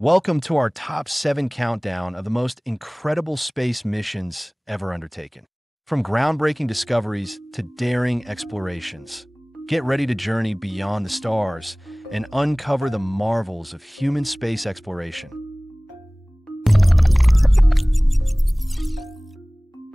Welcome to our top seven countdown of the most incredible space missions ever undertaken. From groundbreaking discoveries to daring explorations, get ready to journey beyond the stars and uncover the marvels of human space exploration.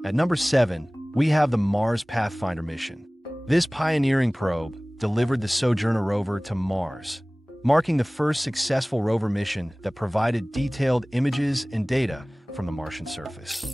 At number seven, we have the Mars Pathfinder mission. This pioneering probe delivered the Sojourner rover to Mars, marking the first successful rover mission that provided detailed images and data from the Martian surface.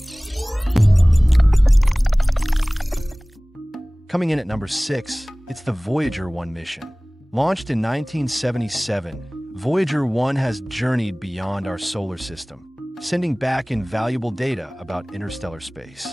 Coming in at number 6, it's the Voyager 1 mission. Launched in 1977, Voyager 1 has journeyed beyond our solar system, sending back invaluable data about interstellar space.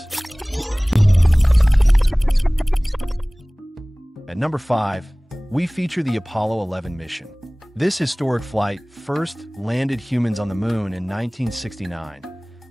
At number 5, we feature the Apollo 11 mission. This historic flight first landed humans on the moon in 1969,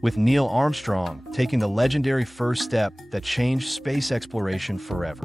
with Neil Armstrong taking the legendary first step that changed space exploration forever.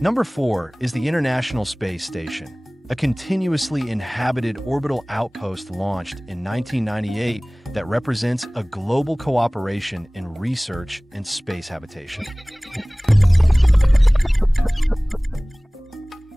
Number 4 is the International Space Station, a continuously inhabited orbital outpost launched in 1998 that represents a global cooperation in research and space habitation.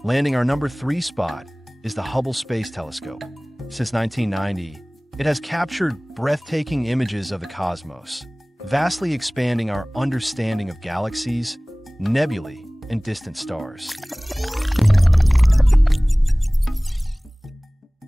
Landing our number three spot is the Hubble Space Telescope. Since 1990, it has captured breathtaking images of the cosmos, vastly expanding our understanding of galaxies, nebulae, and distant stars.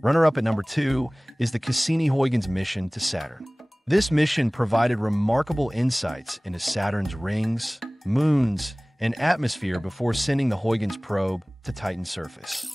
Runner up at number two is the Cassini Huygens mission to Saturn. This mission provided remarkable insights into Saturn's rings, moons, and atmosphere before sending the Huygens probe to Titan's surface.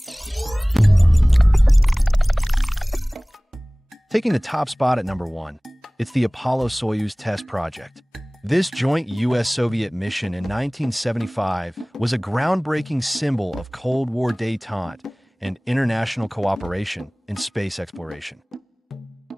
Taking the top spot at number one, it's the Apollo Soyuz test project. This joint US Soviet mission in 1975 was a groundbreaking symbol of Cold War detente and international cooperation in space exploration.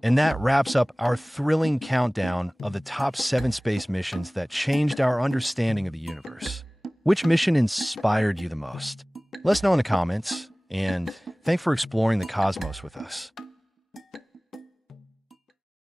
And that wraps up our thrilling countdown of the top seven space missions that changed our understanding of the universe. Which mission inspired you the most? Let us know in the comments, and thanks for exploring the cosmos with us.